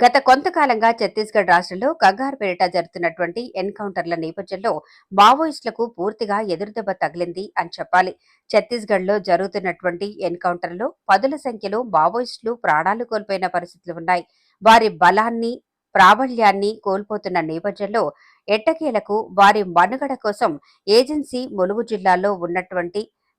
గత కొంతకాలంగా ఛత్తీస్గఢ్ రాష్ట్రంలో కగార్పేట జరుగుతున్నటువంటి ఎన్కౌంటర్ల నేపథ్యంలో మావోయిస్టులకు పూర్తిగా ఎదురుదెబ్బ తగిలింది అని చెప్పాలి. ఛత్తీస్గఢ్లో జరుగుతున్నటువంటి ఎన్కౌంటర్లో పదుల సంఖ్యలో మావోయిస్టులు ప్రాణాలు కోల్పోయిన పరిస్థితులు ఉన్నాయి. వారి బలాన్ని ప్రాబల్యాన్ని కోల్పోతున్న నేపథ్యంలో ఎట్టకేలకు వారి మనుగడ కోసం ఏజెన్సీ ములుగు జిల్లాలో ఉన్నటువంటి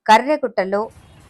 కర్రెగుట్టలో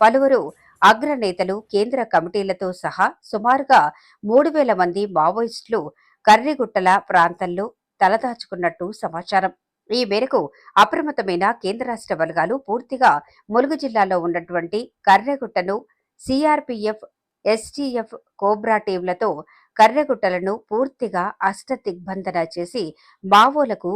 పలువురు అగ్రనేతలు కేంద్ర కమిటీలతో సహా సుమారుగా మూడు వేల మంది మావోయిస్టులు కర్రిగుట్టల ప్రాంతంలో తలదాచుకున్నట్టు సమాచారం. ఈ మేరకు అప్రమత్తమైన కేంద్ర రాష్ట్ర బలగాలు పూర్తిగా ములుగు జిల్లాలో ఉన్నటువంటి కర్రెగుట్టను సిఆర్పిఎఫ్ ఎస్టీఎఫ్ కోబ్రా టీంలతో కర్రెగుట్టలను పూర్తిగా అష్టదిగ్బంధన చేసి మావోలకు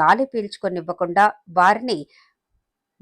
గాలి పీల్చుకొనివ్వకుండా వారిని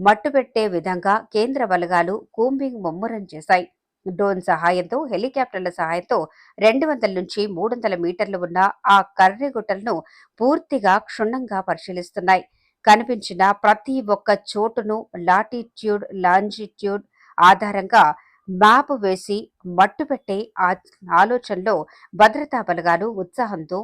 మట్టుపెట్టే విధంగా కేంద్ర బలగాలు కూంబింగ్ ముమ్మరం చేశాయి. డ్రోన్ సహాయంతో హెలికాప్టర్ల సహాయంతో రెండు వందల నుంచి మూడు వందల మీటర్లు ఉన్న ఆ కర్రెగుట్టలను పూర్తిగా క్షుణ్ణంగా పరిశీలిస్తున్నాయి. కనిపించిన ప్రతి ఒక్క చోటును లాటిట్యూడ్ లాంజిట్యూడ్ ఆధారంగా మ్యాప్ వేసి మట్టుపెట్టే ఆ ఆలోచనలో భద్రతా బలగాలు ఉత్సాహంతో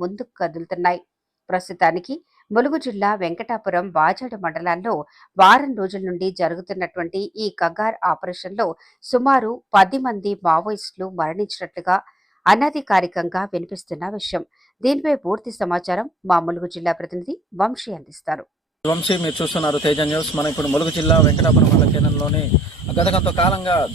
ముందుకు కదులుతున్నాయి. ప్రస్తుతానికి ములుగు జిల్లా వెంకటాపురం వాజాడు మండలాల్లో వారం రోజుల నుండి జరుగుతున్నటువంటి ఈ కగార్ ఆపరేషన్లో సుమారు పది మంది మావోయిస్టులు మరణించినట్లుగా అనధికారికంగా వినిపిస్తున్న విషయం. దీనిపై పూర్తి సమాచారం మా ములుగు జిల్లా ప్రతినిధి వంశీ అందిస్తారు. వంశీ మీరు చూస్తున్నారు తేజ న్యూస్. మనం ఇప్పుడు ములుగు జిల్లా వెంకటాపురం మండల కేంద్రంలోని గత కొంత కాలంగా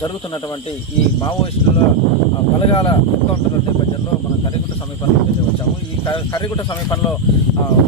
జరుగుతున్నటువంటి ఈ మావోయిస్టుల బలగాల ఎన్కౌంటర్ నేపథ్యంలో మనం కర్రిగుట్ట సమీపంలో వచ్చాము. ఈ క- కర్రిగుట్ట సమీపంలో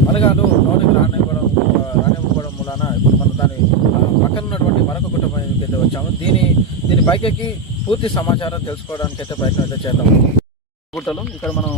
మలగాలు లోనికి రానివ్వడం ఆ, రానివ్వడం మూలాన ఇప్పుడు మనం దాని పక్కన ఉన్నటువంటి మరొక కుటుంబానికి అయితే వచ్చాము దీని దీని పైకి పూర్తి సమాచారం తెలుసుకోవడానికి అయితే ప్రయత్నం అయితే చేద్దాం. గుట్టలు ఇక్కడ మనం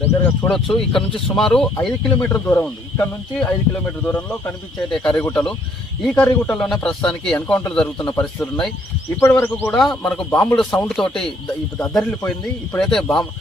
దగ్గరగా చూడొచ్చు. ఇక్కడ నుంచి సుమారు ఐదు కిలోమీటర్ దూరం ఉంది. ఇక్కడ నుంచి ఐదు కిలోమీటర్ దూరంలో కనిపించే కర్రీగుట్టలు ఈ కర్రీగుట్టలోనే ప్రస్తుతానికి ఎన్కౌంటర్ జరుగుతున్న పరిస్థితులు ఉన్నాయి. ఇప్పటి వరకు కూడా మనకు బాంబుల సౌండ్ తోటి ద- ఇప్పుడు దద్దరిల్లిపోయింది. ఇప్పుడైతే బాంబు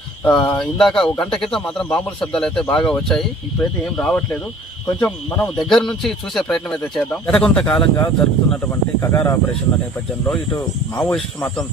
ఇందాక ఒక గంట క్రితం మాత్రం బాంబుల శబ్దాలు అయితే బాగా వచ్చాయి. ఇప్పుడైతే ఏం రావట్లేదు. కొంచెం మనం దగ్గర నుంచి చూసే ప్రయత్నం అయితే చేద్దాం. గత కొంతకాలంగా జరుగుతున్నటువంటి కగార్ ఆపరేషన్ల నేపథ్యంలో ఇటు మావోయిస్టులు మాత్రం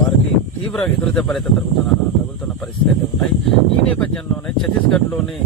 వారికి తీవ్ర ఎదురు దెబ్బలు అయితే తరుగుతున్న తగులుతున్న పరిస్థితి అయితే ఉన్నాయి. ఈ నేపథ్యంలోనే ఛత్తీస్గఢ్లోని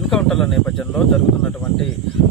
ఎన్కౌంటర్ల నేపథ్యంలో జరుగుతున్నటువంటి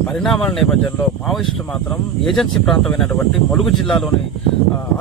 పరిణామాల నేపథ్యంలో మావోయిస్టులు మాత్రం ఏజెన్సీ ప్రాంతమైనటువంటి ములుగు జిల్లాలోని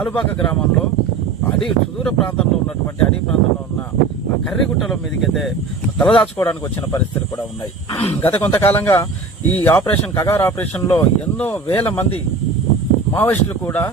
ఆలుబాక గ్రామంలో అడి సుదూర ప్రాంతంలో ఉన్నటువంటి అడవి ప్రాంతంలో కర్రిగుట్టల మీదకైతే తలదాచుకోవడానికి వచ్చిన పరిస్థితులు కూడా ఉన్నాయి. గత కొంతకాలంగా ఈ ఆపరేషన్ కగార్ ఆపరేషన్లో ఎన్నో వేల మంది మావోయిస్టులు కూడా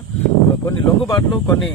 కొన్ని లొంగుబాట్లు కొన్ని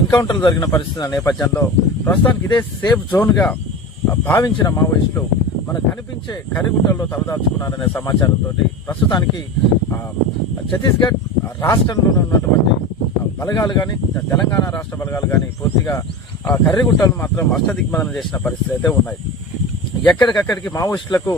ఎన్కౌంటర్లు జరిగిన పరిస్థితుల నేపథ్యంలో ప్రస్తుతానికి ఇదే సేఫ్ జోన్గా భావించిన మావోయిస్టులు మనకు కనిపించే కరిగుట్టల్లో తలదాచుకున్నారనే సమాచారంతో ప్రస్తుతానికి ఛత్తీస్గఢ్ రాష్ట్రంలో ఉన్నటువంటి బలగాలు కానీ తెలంగాణ రాష్ట్ర బలగాలు కానీ పూర్తిగా ఆ కర్రిగుట్టలు మాత్రం అష్టదిగ్బంధనం చేసిన పరిస్థితులు అయితే ఉన్నాయి. ఎక్కడికక్కడికి మావోయిస్టులకు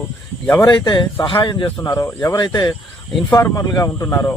ఎవరైతే సహాయం చేస్తున్నారో ఎవరైతే ఇన్ఫార్మర్లుగా ఉంటున్నారో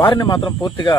వారిని మాత్రం పూర్తిగా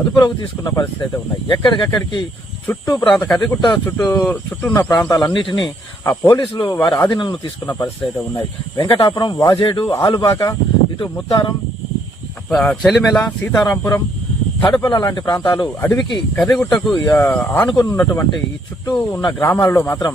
అదుపులోకి తీసుకున్న పరిస్థితి అయితే ఉన్నాయి. ఎక్కడికక్కడికి చుట్టూ ప్రాంత కర్రిగుట్ట చుట్టూ చుట్టూ ఉన్న ప్రాంతాలన్నిటినీ ఆ పోలీసులు వారి ఆధీనంలో తీసుకున్న పరిస్థితి అయితే ఉన్నాయి. వెంకటాపురం వాజేడు ఆలుబాక ఇటు ముత్తారం చెలిమెల సీతారాంపురం తడపల లాంటి ప్రాంతాలు అడవికి కర్రిగుట్టకు ఆనుకుని ఉన్నటువంటి ఈ చుట్టూ ఉన్న గ్రామాల్లో మాత్రం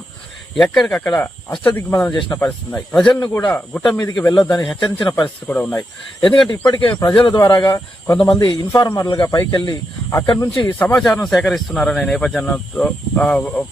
ఎక్కడికక్కడ అష్టదిగ్బంధనం చేసిన పరిస్థితి ఉన్నాయి. ప్రజలను కూడా గుట్ట మీదకి వెళ్ళొద్దని హెచ్చరించిన పరిస్థితి కూడా ఉన్నాయి. ఎందుకంటే ఇప్పటికే ప్రజల ద్వారాగా కొంతమంది ఇన్ఫార్మర్లుగా పైకెళ్ళి అక్కడి నుంచి సమాచారం సేకరిస్తున్నారనే నేపథ్యంలో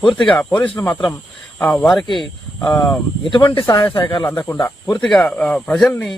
పూర్తిగా పోలీసులు మాత్రం వారికి ఎటువంటి సహాయ సహకారాలు అందకుండా పూర్తిగా ప్రజల్ని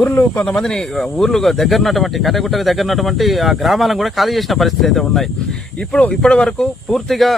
ఊర్లు కొంతమందిని ఊర్లు దగ్గర ఉన్నటువంటి కట్టగుట్టకు దగ్గర ఉన్నటువంటి ఆ గ్రామాలను కూడా ఖాళీ చేసిన పరిస్థితులు అయితే ఉన్నాయి. ఇప్పుడు ఇప్పటి వరకు పూర్తిగా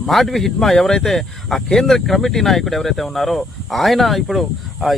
మాడ్వి హిడ్మా ఎవరైతే ఆ కేంద్ర కమిటీ నాయకుడు ఎవరైతే ఉన్నారో ఆయన ఇప్పుడు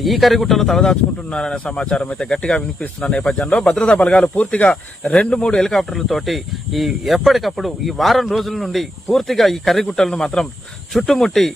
ఈ కరిగుట్టలో తలదాచుకుంటున్నారనే సమాచారం అయితే గట్టిగా వినిపిస్తున్న నేపథ్యంలో భద్రతా బలగాలు పూర్తిగా రెండు మూడు హెలికాప్టర్లతోటి ఈ ఎప్పటికప్పుడు ఈ వారం రోజుల నుండి పూర్తిగా ఈ కర్రిగుట్టలను మాత్రం చుట్టుముట్టి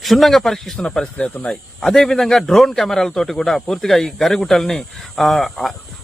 క్షుణ్ణంగా పరీక్షిస్తున్న పరిస్థితులు అవుతున్నాయి అదేవిధంగా డ్రోన్ కెమెరాలతోటి కూడా పూర్తిగా ఈ గరిగుట్టల్ని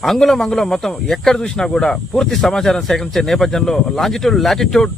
అంగుళం అంగుళం మొత్తం ఎక్కడ చూసినా కూడా పూర్తి సమాచారం సేకరించే నేపథ్యంలో లాంజిట్యూడ్ లాటిట్యూడ్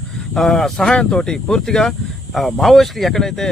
సహాయంతో పూర్తిగా మావోయిస్టులు ఎక్కడైతే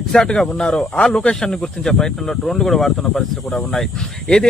ఎగ్జాక్ట్గా ఉన్నారో ఆ లొకేషన్ని గుర్తించే ప్రయత్నంలో డ్రోన్లు కూడా వాడుతున్న పరిస్థితులు కూడా ఉన్నాయి. ఏది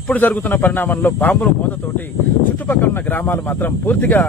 ఇప్పుడు జరుగుతున్న పరిణామంలో బాంబుల మూతతోటి చుట్టుపక్కల ఉన్న గ్రామాలు మాత్రం పూర్తిగా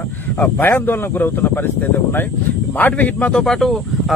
భయాందోళనకు గురవుతున్న పరిస్థితి అయితే ఉన్నాయి. మాడ్వి హిట్మాతో పాటు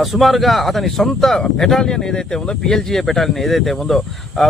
సుమారుగా అతని సొంత బెటాలియన్ ఏదైతే ఉందో పిఎల్జీఏ బెటాలియన్ ఏదైతే ఉందో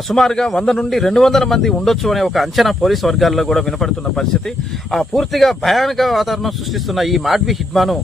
సుమారుగా వంద నుండి రెండు వందల మంది ఉండొచ్చు అనే ఒక అంచనా పోలీస్ వర్గాల్లో కూడా వినపడుతున్న పరిస్థితి. ఆ, పూర్తిగా భయానక వాతావరణం సృష్టిస్తున్న ఈ మాడ్వి హిడ్మాను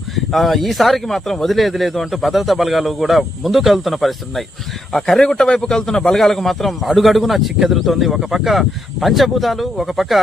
ఈసారికి మాత్రం వదిలేది లేదు అంటూ భద్రతా బలగాలు కూడా ముందు కదులుతున్న పరిస్థితి ఉన్నాయి. ఆ కర్రిగుట్ట వైపు కదులుతున్న బలగాలకు మాత్రం అడుగడుగున చిక్కెదురుతోంది. ఒక పక్క పంచభూతాలు ఒక పక్క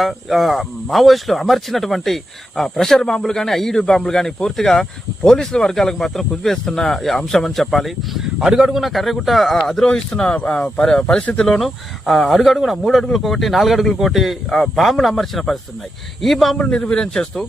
మావోయిస్టులు అమర్చినటువంటి ప్రెషర్ బాంబులు కానీ ఐఈడి బాంబులు కానీ పూర్తిగా పోలీసుల వర్గాలకు మాత్రం కుదివేస్తున్న అంశం అని చెప్పాలి. అడుగడుగున కర్రెగుట్ట అధిరోహిస్తున్న పరి- పరిస్థితిలోనూ అడుగడుగున మూడు అడుగులకు ఒకటి నాలుగు అడుగులకు ఒకటి బాంబులు అమర్చిన పరిస్థితి ఉన్నాయి. ఈ బాంబులు నిర్వీర్యం చేస్తూ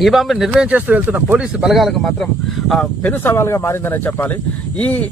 ఈ బాంబు నిర్ణయం చేస్తూ వెళ్తున్న పోలీసు బలగాలకు మాత్రం పెను సవాలుగా మారిందనే చెప్పాలి. ఈ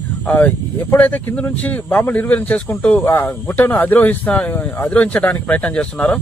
ఎప్పుడైతే కింద నుంచి బాంబులు నిర్వీర్యం చేసుకుంటూ ఆ గుట్టను అధిరోహిస్తా అధిరోహించడానికి ప్రయత్నం చేస్తున్నారో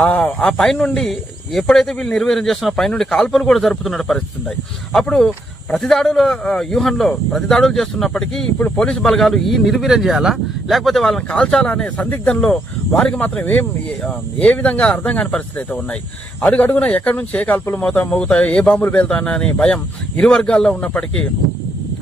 ఆ ఆ పైనుండి ఎప్పుడైతే వీళ్ళు నిర్వీర్యం చేస్తున్న పైనుండి కాల్పులు కూడా జరుపుతున్న పరిస్థితి ఉన్నాయి. అప్పుడు ప్రతిదాడుల వ్యూహంలో ప్రతిదాడులు చేస్తున్నప్పటికీ ఇప్పుడు పోలీసు బలగాలు ఈ నిర్వీర్యం చేయాలా? లేకపోతే వాళ్ళని కాల్చాలా అనే సందిగ్ధంలో వారికి మాత్రం ఏం ఏ- ఏ విధంగా అర్థం కాని పరిస్థితులు అయితే ఉన్నాయి. అడుగడుగున ఎక్కడి నుంచి ఏ కాల్పులు మోతా మోగుతాయో ఏ బాంబులు పేలుతాయని భయం ఇరు వర్గాల్లో ఉన్నప్పటికీ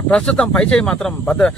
ప్రస్తుతం పైచేయి మాత్రం భద్ర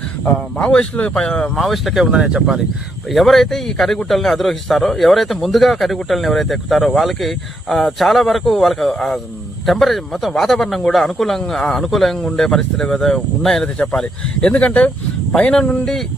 మావోయిస్టులు పై- మావోయిస్టులకే ఉందనే చెప్పాలి. ఎవరైతే ఈ కరిగుట్టల్ని అధిరోహిస్తారో ఎవరైతే ముందుగా కరిగుట్టల్ని ఎవరైతే ఎక్కుతారో వాళ్ళకి చాలా వరకు వాళ్ళకి టెంపరేచర్ మొత్తం వాతావరణం కూడా అనుకూలంగా అనుకూలంగా ఉండే పరిస్థితులు ఉన్నాయనేది చెప్పాలి. ఎందుకంటే పైన నుండి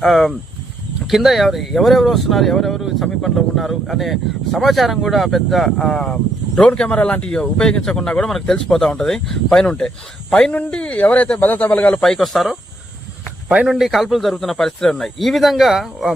కింద ఎవరు ఎవరెవరు వస్తున్నారు ఎవరెవరు సమీపంలో ఉన్నారు అనే సమాచారం కూడా పెద్ద డ్రోన్ కెమెరా లాంటివి ఉపయోగించకుండా కూడా మనకు తెలిసిపోతూ ఉంటుంది. పైనుంటే. పైనుండి ఎవరైతే భద్రతా బలగాలు పైకి వస్తారో పైనుండి కాల్పులు జరుగుతున్న పరిస్థితులు ఉన్నాయి. ఈ విధంగా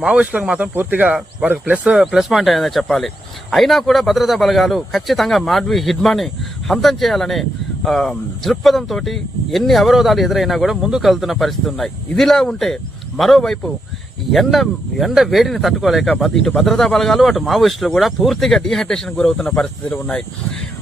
మావోయిస్టులకు మాత్రం పూర్తిగా వారికి ప్లస్ ప్లస్ పాయింట్ అయిందని చెప్పాలి. అయినా కూడా భద్రతా బలగాలు ఖచ్చితంగా మాడ్వి హిడ్మాని హంతం చేయాలనే దృక్పథంతో ఎన్ని అవరోధాలు ఎదురైనా కూడా ముందుకు వెళ్తున్న పరిస్థితులు ఉన్నాయి. ఇదిలా ఉంటే మరోవైపు ఎండ ఎండ వేడిని తట్టుకోలేక ఇటు భద్రతా బలగాలు అటు మావోయిస్టులు కూడా పూర్తిగా డీహైడ్రేషన్ గురవుతున్న పరిస్థితులు ఉన్నాయి.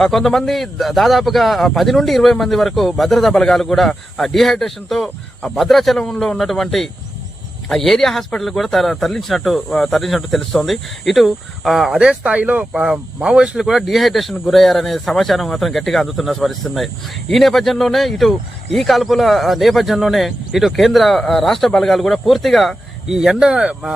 ఆ, కొంతమంది దాదాపుగా పది నుండి ఇరవై మంది వరకు భద్రతా బలగాలు కూడా ఆ డీహైడ్రేషన్తో భద్రాచలంలో ఉన్నటువంటి ఆ ఏరియా హాస్పిటల్ కూడా తర- తరలించినట్టు తరలించినట్టు తెలుస్తోంది. ఇటు అదే స్థాయిలో మావోయిస్టులు కూడా డీహైడ్రేషన్ గురయ్యారనే సమాచారం మాత్రం గట్టిగా అందుతున్న పరిస్థితున్నాయి ఈ నేపథ్యంలోనే ఇటు ఈ కాల్పుల నేపథ్యంలోనే ఇటు కేంద్ర రాష్ట్ర బలగాలు కూడా పూర్తిగా ఈ ఎండ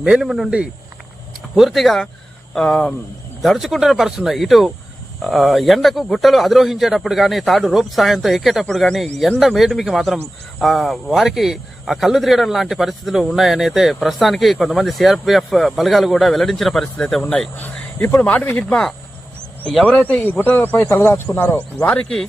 మేలిమి నుండి పూర్తిగా దడుచుకుంటున్న పరుస్తున్నాయి ఇటు ఎండకు గుట్టలు అధిరోహించేటప్పుడు కానీ తాడు రోప్ సహాయంతో ఎక్కేటప్పుడు కానీ ఎండ మేడిమికి మాత్రం వారికి కళ్ళు తిరగడం లాంటి పరిస్థితులు ఉన్నాయని అయితే ప్రస్తుతానికి కొంతమంది సిఆర్పిఎఫ్ బలగాలు కూడా వెల్లడించిన పరిస్థితులు అయితే ఉన్నాయి. ఇప్పుడు మాటవి హిడ్మా ఎవరైతే ఈ గుట్టలపై తలదాచుకున్నారో వారికి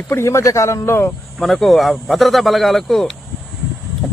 ఇప్పుడు ఈ మధ్య కాలంలో మనకు భద్రతా బలగాలకు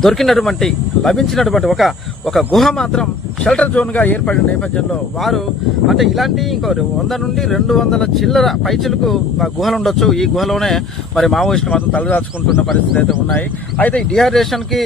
దొరికినటువంటి లభించినటువంటి ఒక ఒక గుహ మాత్రం షెల్టర్ జోన్గా ఏర్పడిన నేపథ్యంలో వారు అంటే ఇలాంటి ఇంకో వంద నుండి రెండు వందల చిల్లర పైచిలకు గుహలు ఉండొచ్చు. ఈ గుహలోనే మరి మావోయిస్టులు మాత్రం తలదాచుకుంటున్న పరిస్థితులు అయితే ఉన్నాయి. అయితే ఈ డిహైడ్రేషన్కి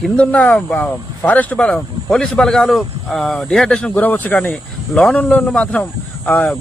కిందున్న ఫారెస్ట్ బల పోలీసు బలగాలు డిహైడ్రేషన్ గురవచ్చు కానీ లోనుల్లోనూ మాత్రం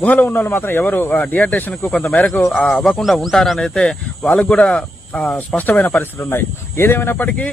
గుహలో ఉన్న వాళ్ళు మాత్రం ఎవరు డిహైడ్రేషన్కు కొంత మేరకు అవ్వకుండా ఉంటారని అయితే వాళ్ళకు కూడా స్పష్టమైన పరిస్థితులు ఉన్నాయి. ఏదేమైనప్పటికీ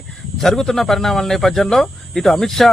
జరుగుతున్న పరిణామాల నేపథ్యంలో ఇటు అమిత్ షా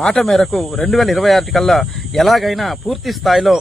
మాట మేరకు రెండు వేల ఇరవై ఆరు కల్లా ఎలాగైనా పూర్తి స్థాయిలో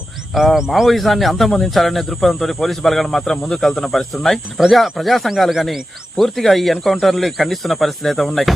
మావోయిజాన్ని అంతమొందించాలనే దృక్పథంతో పోలీసు బలగాలు మాత్రం ముందుకు వెళ్తున్న పరిస్థితులు ఉన్నాయి. ప్రజా ప్రజా సంఘాలు కానీ పూర్తిగా ఈ ఎన్కౌంటర్లు ఖండిస్తున్న పరిస్థితులు అయితే ఉన్నాయి.